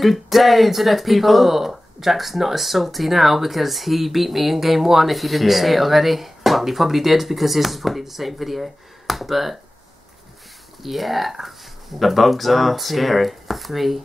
Good day, internet people. Jack's not as salty now because he beat me in game one. If you didn't see it already, well, he probably did because this is probably the same video. But yeah, The bugs One, are two. scary. three,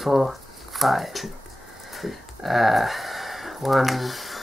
four, five. Uh, one,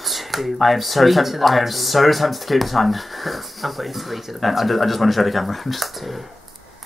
two. I am so tempted. I am so tempted to keep this hand. I'm putting three to the No, I just, I just want to show the camera. Just, Two,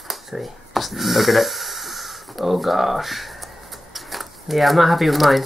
three. just look at it. Oh gosh. Yeah, I'm not happy with mine.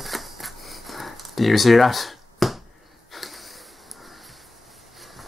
Do you see that?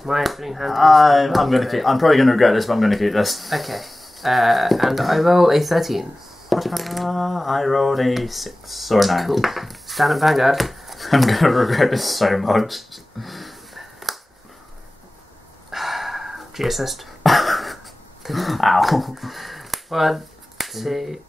My opening hand. I'm, I'm gonna keep. I'm probably gonna regret this, but I'm gonna keep this. Okay. Uh, and I roll a 13. Ta-da! I rolled a six or a nine. Cool. Stand up Vanguard. I'm gonna regret this so much. G assist. Ow. One, two,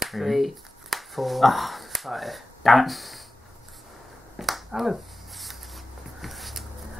three, four, Ah. Five. Damn it. Alan.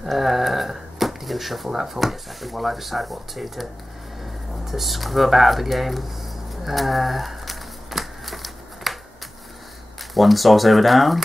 Uh, you can shuffle that for me a second while I decide what to to, to scrub out of the game. Uh, One sauce over down,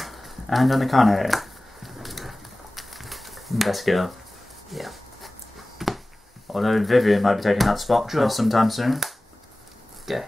and on an Akane. Best skill. yeah. Although Vivian might be taking that spot Draw. sometime soon. Go.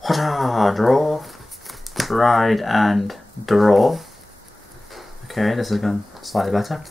Hota, draw, ride and draw. Okay, this has gone slightly better.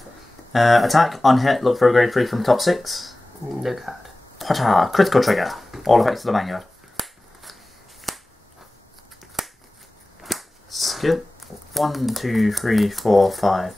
Uh, attack, on hit, look for a grade 3 from top 6. No card. Hota, critical trigger. All effects to the vanguard. Skill. 1, 2, 3, 4, 5,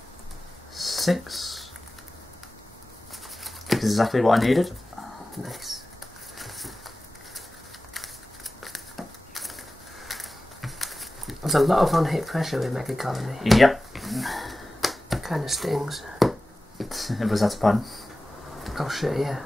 6. This is exactly what I needed. Nice. There's a lot of on-hit pressure with Mega Colony. Yep. Kind of stings. It was that a pun. Oh shit, yeah.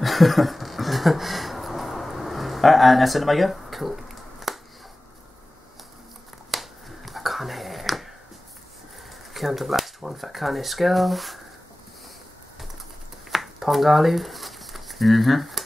Alright, and that's it, my go. Cool. Akane. Counterblast one for Akane skill. Pongalu. Mm-hmm.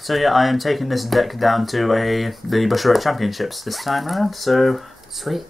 So yeah, I am taking this deck down to a the Bushiroad Championships this time around, so Sweet.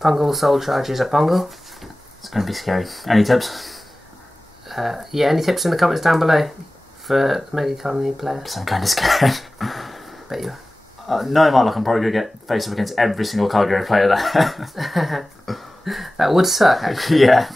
Pongal Soul charges a Pongal. it's going to be scary. Any tips? Uh, yeah, any tips in the comments down below for the Mega Colony player? Because I'm kind of scared. Bet you Uh, knowing my luck, I'm probably going to get face up against every single Calgary player there. That would suck, actually. yeah.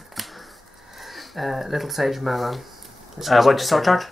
Uh, Little Sage. Let's Uh, what'd you soul make charge?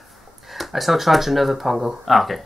I shall charge another Pongal. Ah, okay.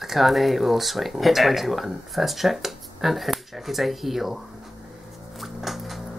Akane will swing. Hit there. 21. First check and only check is a heal.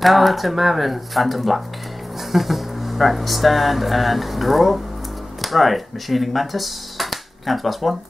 Power Ah. to Marin. Phantom Black. right, stand and draw. Right, Machining Mantis. Counterblast one,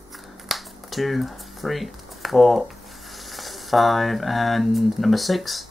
two, three, four, five, and number six.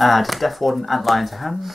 Add Death Warden Antlion to hand,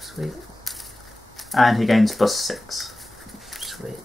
Sweet, and he gains plus six. sweet.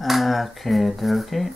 Okay, dokie.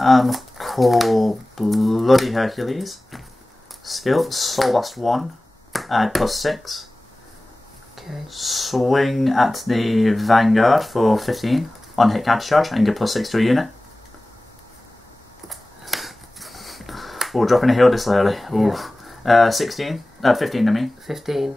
Um, call Bloody Hercules. Skill Soul Blast one, add plus six. Okay. Swing at the Vanguard for 15 on hit counter charge and get plus 6 to a unit. Oh, dropping a heal this early. Ooh. Uh, 16, uh, 15 I mean. 15.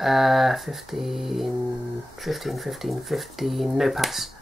Uh, 15, 15, 15, 15. No pass.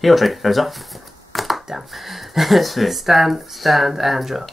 Heal trigger goes off. Damn. Stand, stand, and draw.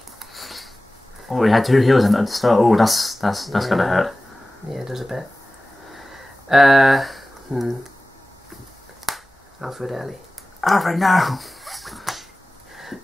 Oh, we had two heals in at the start. Oh, that's that's that's gonna hurt. Yeah, it does a bit. Uh, hmm. Alfred Early. Alright now.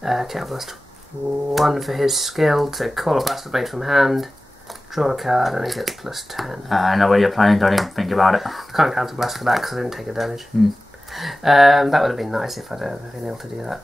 Uh, Counterblast one for his skill to call a Blaster Blade from hand, draw a card, and he gets plus 10. Uh, I know what you're playing. Don't even think about it. I can't Counterblast for that because I didn't take a damage. Hmm. Um, that would have been nice if I'd have been able to do that.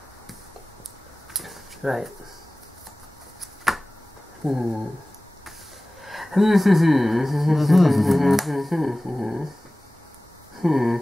Right. Hmm. hmm.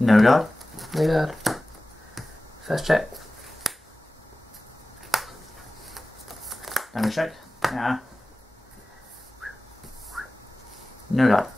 No guard. No guard. First check. Damage check. Yeah. No god.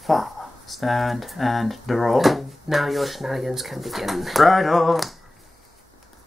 Far. Stand and draw. And now your shenanigans can begin. Right off.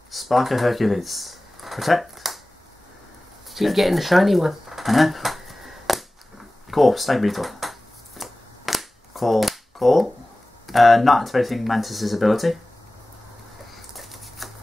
Spark of Hercules. Protect. Keep getting the shiny one. I know. Call. Stag Beetle. Call. Call. Uh, not activating Mantis's ability.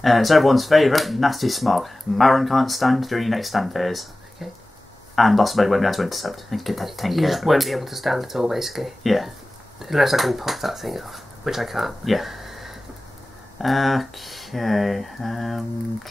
Uh, it's everyone's favourite, Nasty Smog. Marin can't stand during your next stand phase. Okay. And Boss Blade won't be able to intercept. And get that taken You just won't be able to stand at all, basically. Yeah. Unless I can pop that thing off, which I can't. Yeah. Okay. Um.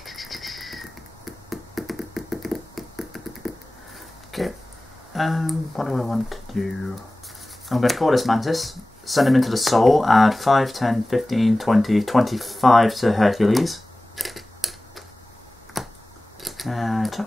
Okay. Um. What do I want to do? I'm going to call this Mantis. Send him into the soul. Add 5, 10, 15, 20, 25 to Hercules. Uh,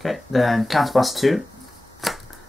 okay. Then Counterblast 2.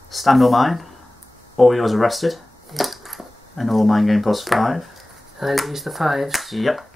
Stand or mine. All yours arrested. Yeah. And all mine gain plus 5. And I lose the fives. Yep.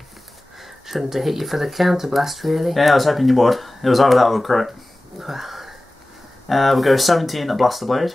Shouldn't have hit you for the counterblast, really. Yeah, I was hoping you would. It was either that or correct. Uh, we'll go 17 at Blaster Blade.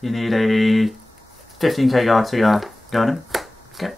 You need a 15k guard to uh, on him. Okay.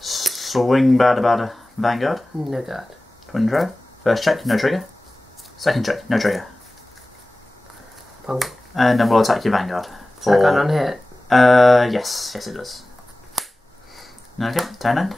Swing bad about a Vanguard. No guard. Twin Drive. First check, no trigger. Second check, no trigger. Pong. And then we'll attack your Vanguard. Is that gun on hit? Uh, yes, yes it does. Okay, turn end.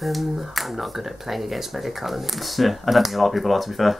Um, I'm not good at playing against Mega Colonies. Yeah, I don't think a lot of people are to be fair.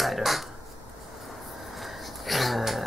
Righto. Uh,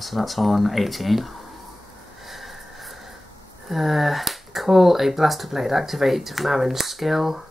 So that's on 18. uh, call a Blaster Blade. Activate Marin's skill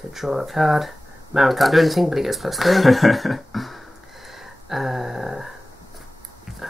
to draw a card. Marin can't do anything, but he gets plus three. uh,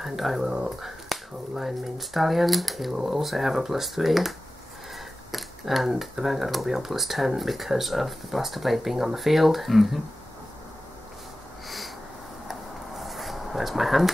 and I will call Lion Mane Stallion, who will also have a plus three. And the Vanguard will be on plus 10 because of the Blaster Blade being on the field. mm-hmm. Where's my hand?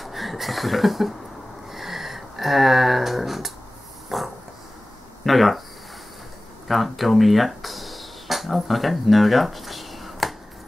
And No guard. Can't kill me yet. Oh, okay, no guard.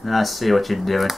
Let's see what you're doing.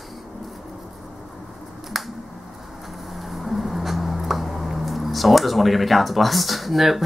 Someone doesn't want to give me counterblast. nope,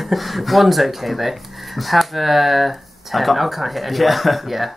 one's okay though. Have uh, a ten. can't- I can't hit anyone. Yeah. Yeah,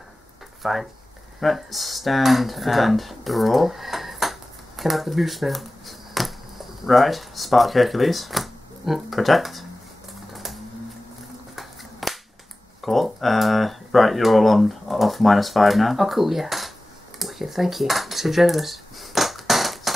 fine. right, stand and draw. Can I have the boost now? Right, Spark Hercules. Mm. Protect. Cool. Uh, right, you're all on off minus five now. Oh, cool. Yeah. Wicked. Thank you. So generous.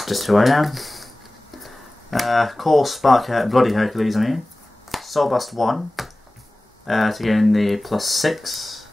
Just who I am. Uh, call Spark Her- Bloody Hercules, I mean. Soul Blast 1 uh, to gain the plus 6.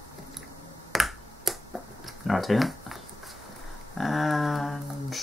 No, I'll take that. And.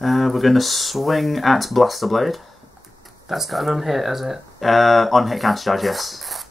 Uh, we're going to swing at Blaster Blade. That's got an on hit, has it? Uh, on hit counter charge, yes.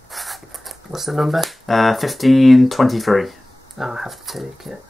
What's the number? Uh, 1523. Oh, I have to take it.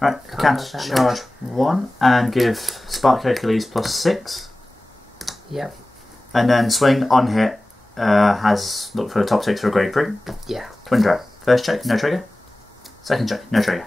Right, Can't counter charge 1 and give Spark Hercules plus 6. Yep. And then swing on hit uh, has look for the top six for a grade three. Yeah. Twin drive. First check, no trigger. Second check, no trigger.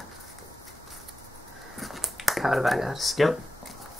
Power to Vanguard. Skill.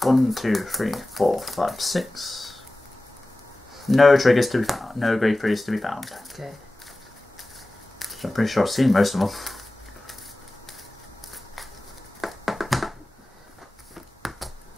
One, two, three, four, five, six. No triggers to be found. No grade threes to be found. Okay. I'm pretty sure I've seen most of them.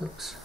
Oops.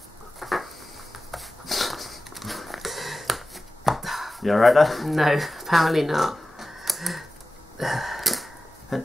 You alright there? No, apparently not. I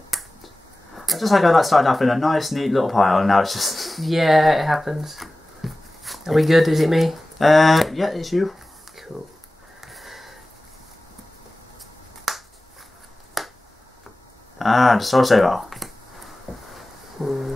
just like how that started off in a nice, neat little pile, and now it's just. Yeah, it happens. Are we good? Is it me? Uh, yeah, it's you. Cool. Ah, the sword saver. Hmm.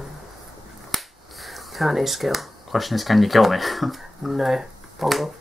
Can't use skill. Question is, can you kill me? No. Bongo.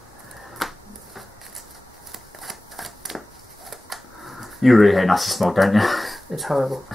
You really hate nasty smog, don't you? It's horrible.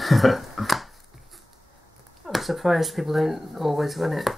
I'm surprised people don't always run it.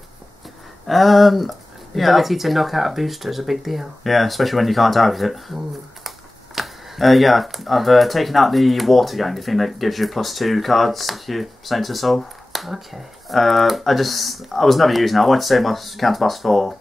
Um, The yeah, ability to knock out a booster is a big deal. yeah, especially when you can't target it. Mm. Uh, yeah, I've uh, taken out the water gang. The thing that gives you plus two cards if you send to soul. Okay. Uh, I just I was never using it. I wanted to save my counterblast for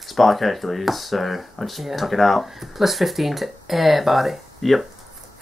Spark Hercules, so I just Yeah. took it out. Plus 15 to air body. Yep,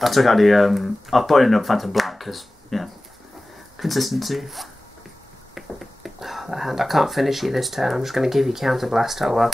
I took out the um. I put in a Phantom Black because yeah, consistency. That hand. I can't finish you this turn. I'm just going to give you counterblast. Oh well.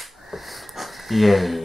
Yay!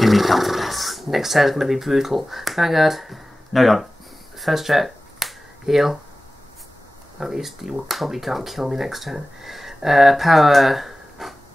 Give me counterblast. Next turn is going to be brutal. Vanguard. No god. First check. Heal. At least you probably can't kill me next turn. Uh, power.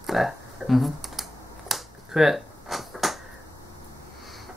There. Mm-hmm. Crit.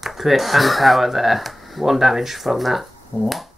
Crit and power there. One damage from that. What?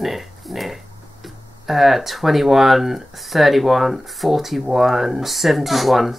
Nah, nah. Uh, 21, 31, 41, 71.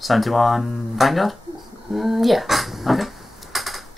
Seventy-one Vanguard. Mm, yeah, Okay.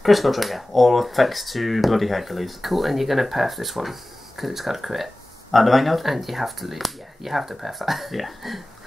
Critical trigger. All effects to Bloody Hercules. cool. And you're going to perf this one because it's got a crit. At the Vanguard. And you have to lose. Yeah, you have to perf that. Yeah.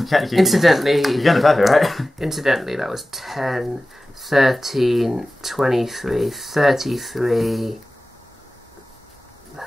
You can't, you, incidentally, You're gonna pep it, right? incidentally, that was 10, 13, 23, 33.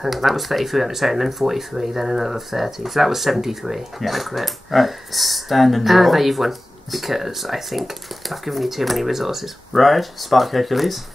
Hang on, that was 33 on its own, then 43, then another 30. So that was 73. Yeah. Right. Stand and draw. And now you've won because I think I've given you too many resources. Ride. Spark Hercules.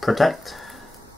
Protect.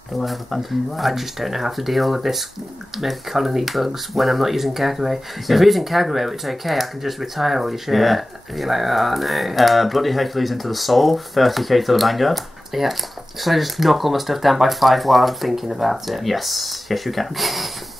Do I have a Phantom Black? I just don't know how to deal with this mega colony bugs when I'm not using Kagero. If Yeah. I'm using Kagero, it's okay. I can just retire all your shit. Yeah. And you're like, oh no. Uh, Bloody Hercules into the Soul. 30k to the Vanguard. Yeah. So I just knock all my stuff down by five while I'm thinking about it. Yes. Yes, you can.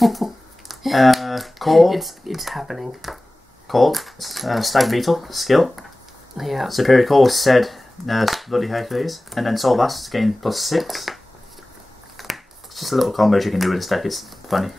uh, call. It's it's happening. Called. Uh, Stag Beetle. Skill. Yeah. Superior Call said uh, Bloody Hercules. And then Soul Blast gain plus 6. It's just a little combos you can do with this deck. It's funny.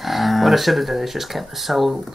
Uh, what I should have done is just kept the soul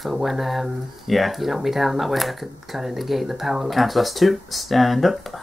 for when um, yeah. you knock me down. That way I could kind of negate the power line. Counterblast 2, stand up.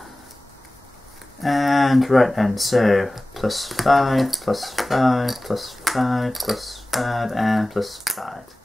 And right then, so plus 5, plus 5, plus 5, plus 5, and plus 5.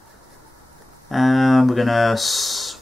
And we're gonna.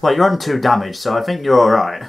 Well, you're on 2 damage, so I think you're alright.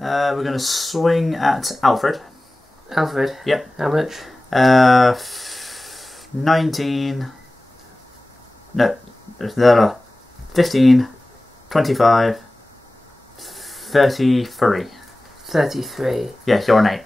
Uh, we're gonna swing at Alfred. Alfred. Yep. How much? Uh, f- 19. No, there's no, 15, 25, 33. Thirty-three. Yeah, you're on 8.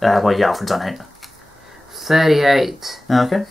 Uh, well, yeah, Alfred's on 8. Thirty-eight. Okay.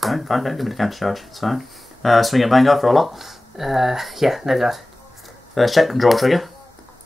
Fine, fine, don't give me the counter charge, it's fine. Uh, swing at Vanguard for a lot. Uh, yeah, no doubt. First check, and draw trigger.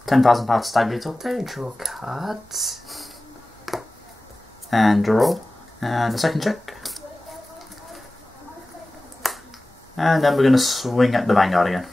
10,000 pounds Stag Beetle. Don't draw cards. And draw. And the second check. And then we're going to swing at the Vanguard again.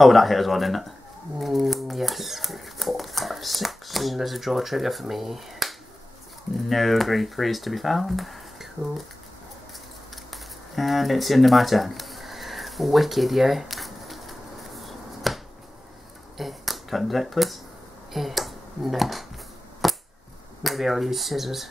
Oh, that hit as well, didn't it? Mm, yes. Three, four, five, six. And there's a draw trigger for me. No green freeze to be found. Cool. And it's into my turn. Wicked, yo. Cut the deck, please. Eh, no. Maybe I'll use scissors.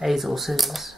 Azel scissors.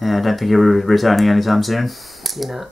Yeah, I don't think you'll be returning anytime soon. You know.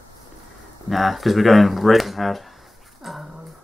Nah, because we're going Ravenhead. Um,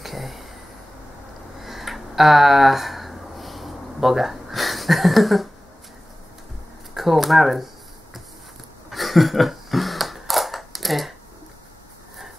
okay. Uh, bugger. cool, Marin.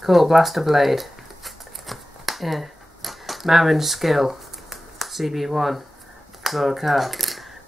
Cool, Blaster Blade. Eh. Marin skill. CB1. Draw a card.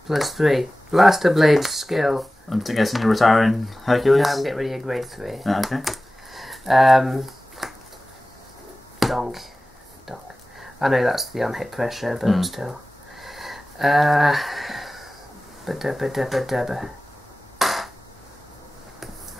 Plus 3. Blaster Blade skill. I'm guessing you're retiring Hercules? Yeah, I'm getting ready a grade 3. Ah, okay. Um, donk, donk. I know that's the on hit pressure, but Mm. still. Uh, dabba dabba.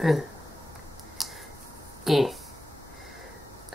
Eh. Eh.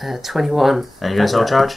Uh, 21. Are you going to soul charge?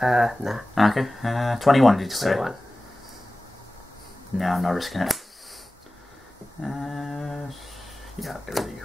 Uh, nah, Ah, Okay. Uh, 21 did you say? 21. No, I'm not risking it. Yeah, I'll get rid of you.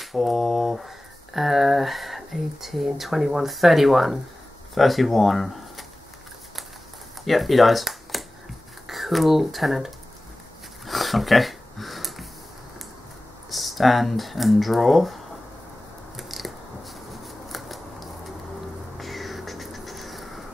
For uh, 18, 21, 31. 31. Yep, he dies. Cool tenant. Okay. Stand and draw.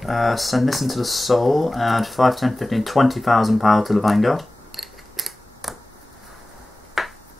Uh, send this into the soul, add 5, 10, 15, 20,000 power to the Vanguard.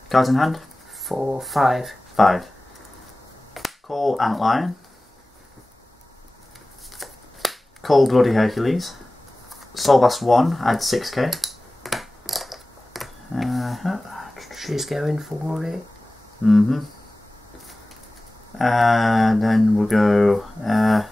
Cards in hand? 4, 5. 5. Call Antlion. Call Bloody Hercules. Soul Blast 1, add 6k. Uh-huh. She's going for it. Mm-hmm. And then we'll go uh,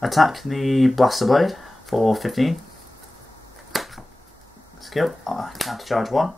attack the Blaster Blade for 15. Skill, uh, counter charge 1.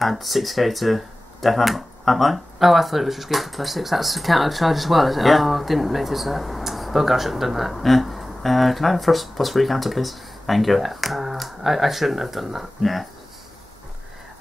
Add 6k to Death Ant- Antline. Oh, I thought it was just give the plus 6. That's a counter charge as well, is it? Yeah. Oh, I didn't notice that. Bug, I shouldn't have done that. Yeah. Uh, can I have a first plus 3 counter, please? Thank you. Yeah, uh, I, I shouldn't have done that. Yeah.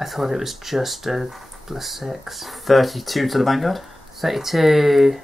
I thought it was just a plus 6. 32 to the Vanguard. 32.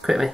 Quit me.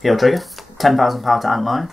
Heal trigger. 10,000 power to Antlion.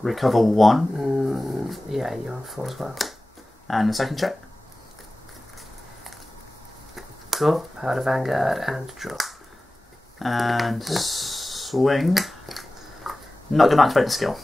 Recover 1. Mm, yeah, you're on 4 as well. And the second check. Draw, power to Vanguard, and draw. And swing. Not going to activate the skill.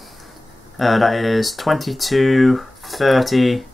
Uh, that is 22, 30,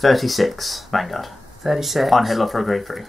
36 Vanguard. 36. On Hitler for a grade 3.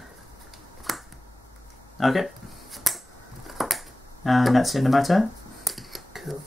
Okay. And that's the end of my turn. Cool.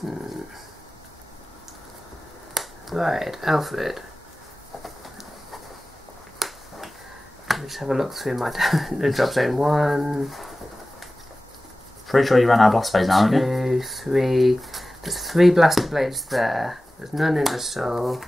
Hmm. Right, Alfred. Let me just have a look through my drop zone. One, Pretty sure you ran out of blast phase now, aren't you? two, three. There's three blaster blades there. There's none in the soul.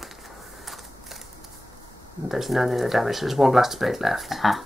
There's none in the damage. There's one blaster blade left. Uh-huh.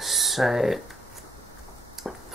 So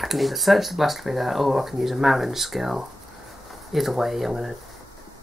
I can either search the blaster blade out or I can use a Marin skill. Either way, I'm gonna.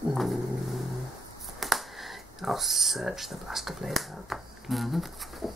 Mm, I'll search the blaster blade out. Mm-hmm.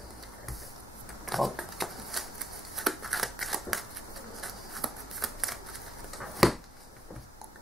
Top.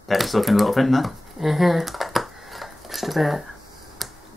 That's looking a little thin there. Uh huh. Just a bit.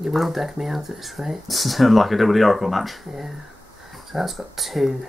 You will deck me out at this rate. like I did with the Oracle match. Yeah. So that's got two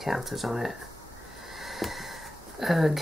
counters on it. Ugh.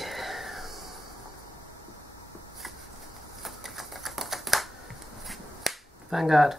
Vanguard.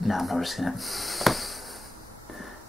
No, I'm not risking it.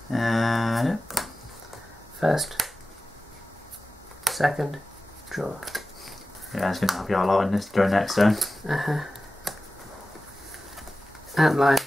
Uh, yeah. First. Second. Draw. Yeah, it's going to help you out a lot in this during next turn. Uh huh. Antlion.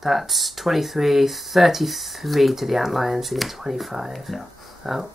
That's 23, 33 to the antlion, so you get 25. No. Oh.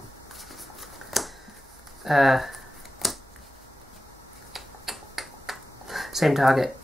Uh. Same target.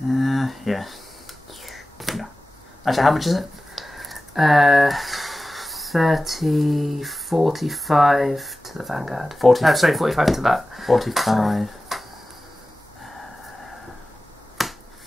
Uh, yeah. No. Actually, how much is it? Uh, 30, 45 to the Vanguard. 40, Uh, sorry, 45 to that. 45.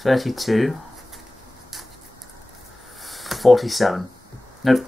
32. 47. Nope.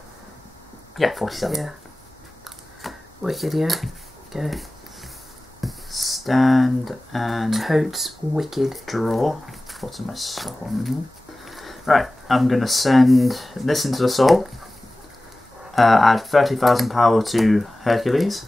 Yeah, 47. Yeah. Wicked, yeah. Go. Stand and Totes Wicked. draw. What's in my soul? Mhm. Right, I'm going to send this into the soul. Uh, add 30,000 power to Hercules.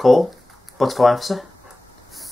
Call, Butterfly Officer.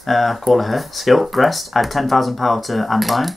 Uh, call her. Skill, Rest, add 10,000 power to Antlion.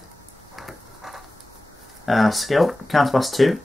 Uh, skill, Counterblast 2.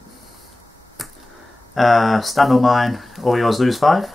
Uh, stand on mine, all yours lose 5.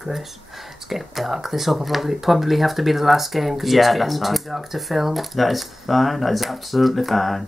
Great. It's getting dark. This will probably probably have to be the last game because Yeah, it's getting too dark to film. That is fine. That is absolutely fine.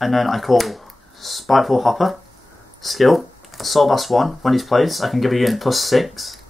And then I call Spiteful Hopper. Skill. Blast 1. When he's placed, I can give a unit plus 6.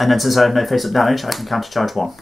And then since I have no face up damage, I can counter charge 1.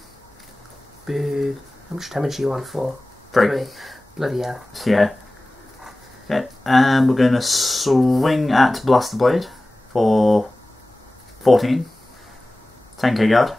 Boo. How much damage are you on for? Three. Bloody hell. Yeah. Okay, and we're going to swing at Blaster Blade for 14. 10k guard.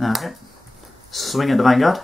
Okay. Swing at the Vanguard.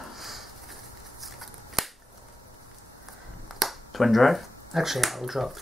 Twin Drive. Actually, I'll drop.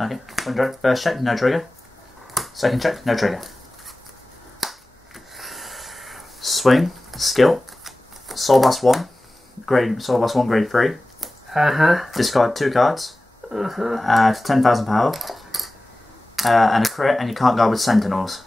Okay, twin drive. First check, no trigger. Second check, no trigger. Swing, skill, Soul Blast 1, grade Soul Blast 1, grade 3. Uh huh. Discard two cards, Uh-huh. add 10,000 power, uh, and a crit, and you can't guard with Sentinels.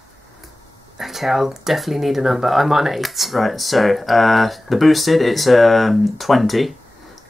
Okay, I'll definitely need a number. I'm on eight. Right, so uh, the boosted it's um, 20,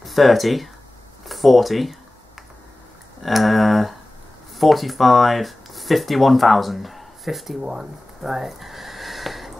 30, 40, uh, 45, 51,000. 51. Right.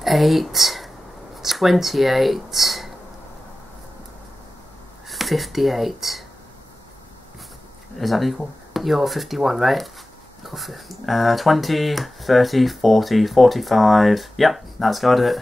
8, 28, 58. Is that equal? You're 51, right? Uh, 20, 30, 40, 45. Yep, that's got it.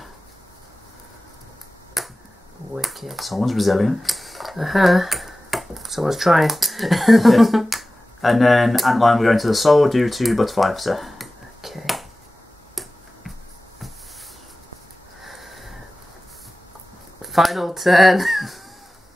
Wicked. Someone's resilient. Uh huh. Someone's trying. And then Antlion, we're going to the soul due to Butterfly Officer. Okay. Final turn.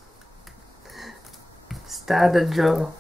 Standard draw.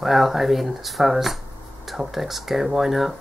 Well, I mean, as far as top decks go, why not?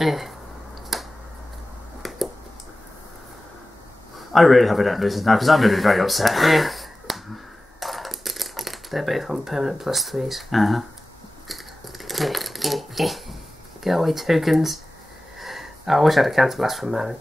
Eh, I really hope I don't lose this now because I'm going to be very upset. eh. They're both on permanent plus threes. Uh-huh. Eh, eh, eh. Go away, tokens. Oh, I wish I had a counter blast from Marin.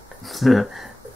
Uh,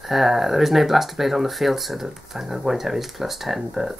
there is no blaster blade on the field, so the Vanguard won't have his plus 10, but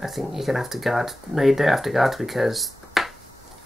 I think you're going to have to guard. No, you don't have to guard because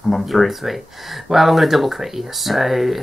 I'm on three. three. Well, I'm going to double crit you, so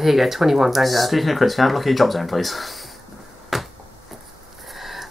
here you go 21 Vanguard. Speaking of crits, can I have a look at your drop zone, please?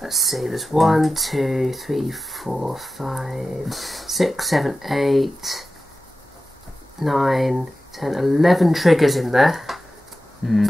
Let's see, there's one, two, three, four, five, six, seven, eight, nine, ten, eleven triggers in there. Hmm.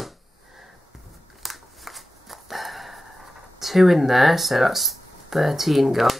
Two in there, so that's 13 gone.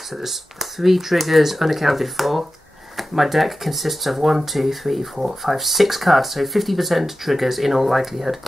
So there's three triggers unaccounted for. My deck consists of one, two, three, four, five, six cards, so 50% triggers in all likelihood.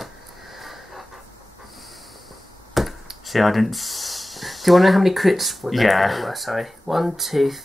See, I didn't. S- Do you want to know how many crits were there? Yeah. were? Sorry. One, two, th-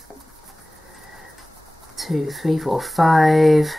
two, three, four, five.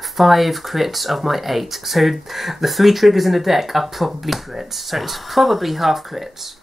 Five crits of my eight. So the three triggers in the deck are probably crits. So it's probably half crits.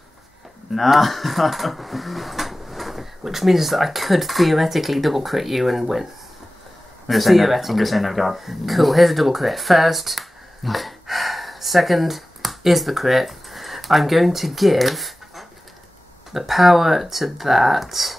nah. Which means that I could theoretically double crit you and win. I'm going to say no. I'm Theoretically. going to say no. Cool, here's a double crit. First, second is the crit. I'm going to give the power to that.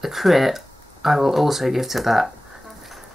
The crit I will also give to that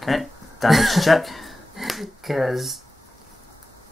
Okay, damage check. because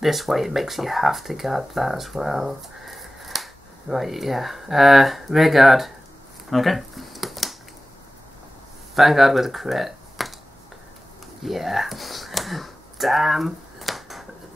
this way it makes you have to guard that as well. Right, yeah. Uh, rear guard, Okay. vanguard with a crit. Yeah. Damn.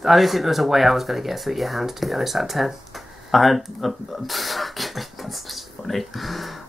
I don't think there was a way I was going to get through your hand, to be honest, at 10. I had. A, okay, that's just funny.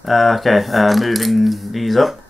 Uh, okay, uh, moving these up.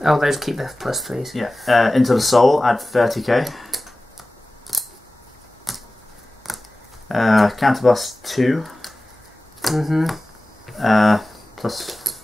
Oh, those keep the plus threes. Yeah, uh, into the soul, add 30k. Uh, counterblast 2. Mm-hmm. Uh, plus.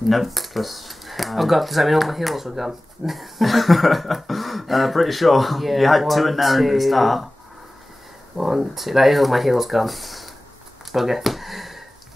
No, plus. uh, Oh god, does that mean all my heals were gone? uh, pretty sure. Yeah, you had two in there at the start. One, two. That is all my heals gone. Bugger.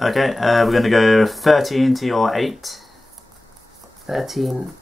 Okay, uh, we're going to go 13 to your 8. 13.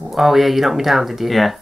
Oh yeah, you knocked me down, did you? Yeah.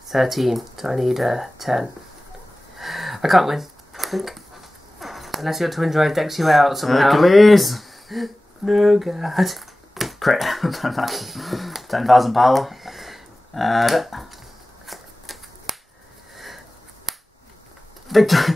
13. So I need uh, 10. I can't win. I think. Unless your twin drive decks you out somehow. Hercules! No, God. Crit. 10,000 power. Uh, Victory!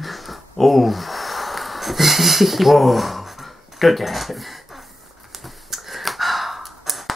Oh. Whoa. Good game.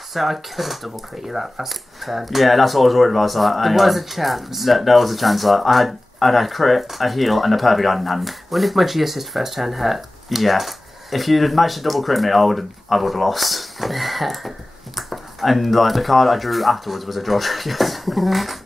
so I could have double crit you that. That's turn. Yeah, that's what I was worried about. I was There was on. a chance. That, there was a chance. Like, I had, I had a crit, a heal, and a perfect in hand. What if my G assist first turn hurt? Yeah. If you'd managed to double crit me, I would have, I would have lost. and like the card I drew afterwards was a draw.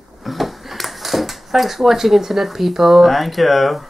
Thanks for watching, internet people. Thank you.